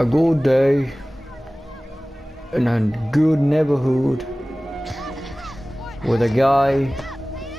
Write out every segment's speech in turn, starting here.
a good day in a good neighborhood with a guy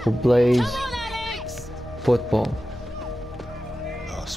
who plays football.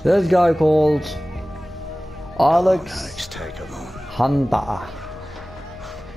This guy called Alex. Hunter.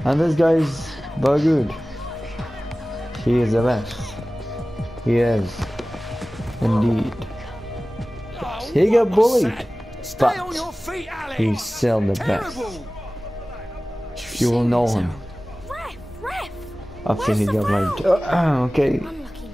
And this guy's very good. He is the best. He is. Indeed. He got bullied. Stay But on your feet, Alex. He's still the best. Terrible. You will know him Ref, ref. after he Where's the got raped. Uh, okay. Unlucky.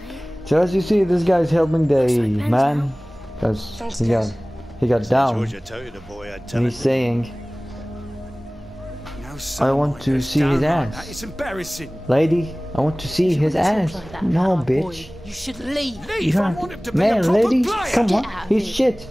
So as you see, this guy's helping the man. Because he got, he got down. George, I told boy And he's saying, No I want to see his down like ass. that. It's embarrassing. Lady, I want to see his ass. Like No, about our boy. bitch. You should leave. Leave. You I want him to be Man, a lady, player. come on. He's shit.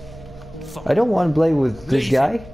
I don't want to play with this guy.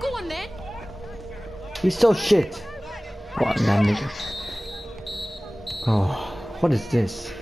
Go on then. He's so shit. What that nigga? Oh, what is this?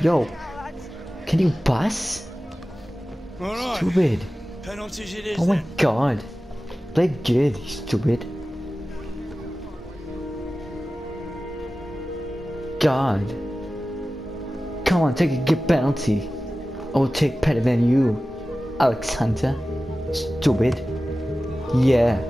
Yo, can you pass? All right. Stupid. Penalties it is Oh my then. god. Play good, stupid. God. Come on, take a good penalty. I will take better than you, Alexander. Stupid. Yeah,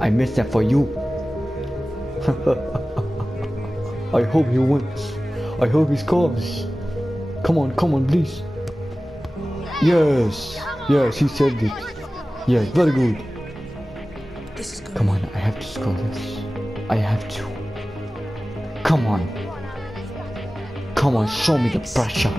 I missed that for you. I hope he wins. I hope he scores. Come on, come on, please. Yes, yes, he said it. Yes, very good. Good. Come on, I have to score this. I have to. Come on. Come on, show me the pressure.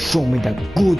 Show me the good.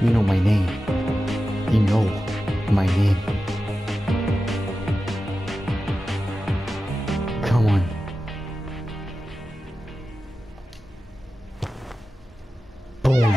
You know my name. You know my name. Come on. Boom.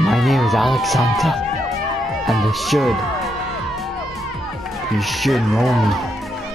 My name is Alexander. And you should. You should know me.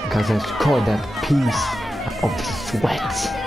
Because I scored that piece of sweat.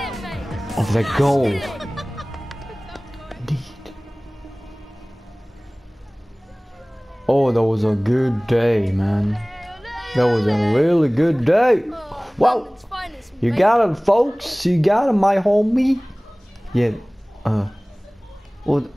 Of the goal. Indeed. Oh, that was a good day, man. That was a really good day. Wow. You mate. got it, folks. You got it, my homie. Yeah. Uh. Who,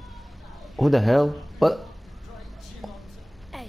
who the hell? What? Hey,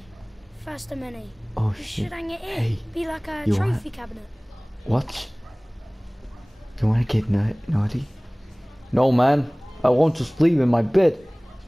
faster mini. Oh You shit. should hang it in. Hey, Be like a you trophy what? cabinet. What? You wanna get na naughty? No, man. I want to sleep in my bed.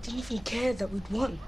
Didn't even care that we'd won.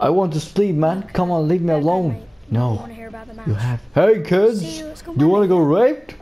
I want to sleep, man. Come on, leave me Fair alone. mate. You No, want to hear about the you have. Hey, kids. You, Do you wanna go raped?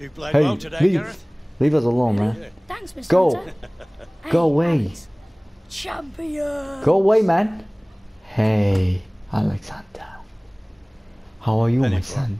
You played Hey, well today, leave. Gareth. Leave us alone, man. Thanks, Mr. Go. Hunter. Go away. Alex. Champion. Go away, man. Hey, Alexander. How are you, Penny my son?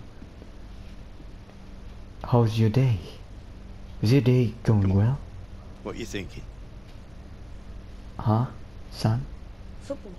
How's your day? Is your day going well? What you thinking? Huh, son? Football.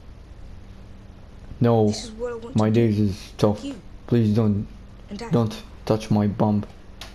No, This is what I want my to do. days is tough. Please don't, and don't touch my bum.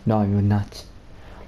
No, you're not.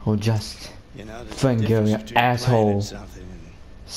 I'll just, You know, there's Finger, difference you between playing at asshole. son.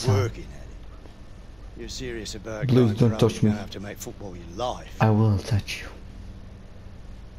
working at it. You're serious about Please going don't touch me. have to make football your life. I will touch you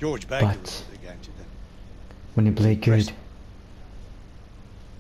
George Baker but- was at the game today. when you play good.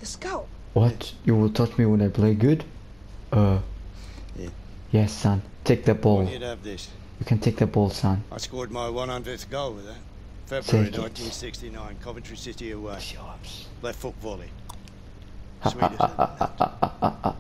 The scout. What? You will touch me when I play good? Uh. Yeah. Yes, son. Take the ball. you have this. You can take the ball, son. I scored my 100th goal with that. February Take it. 1969, Coventry City away. Sharps. Left foot volley. Sweet as that.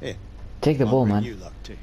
Yeah. Take the Might ball, man. You luck too.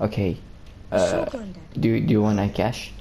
Okay. Uh, do you, do you want any cash?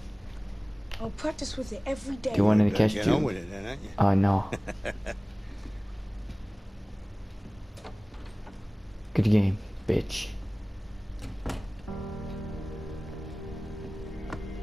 I'll practice with it every day. Do you want any cash get on too? with it then, you? Oh no. Good game, bitch.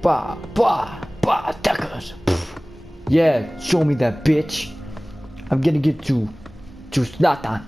Bah, bah, bah, tuckers. Yeah, show me that bitch. I'm gonna get to, to Zlatan.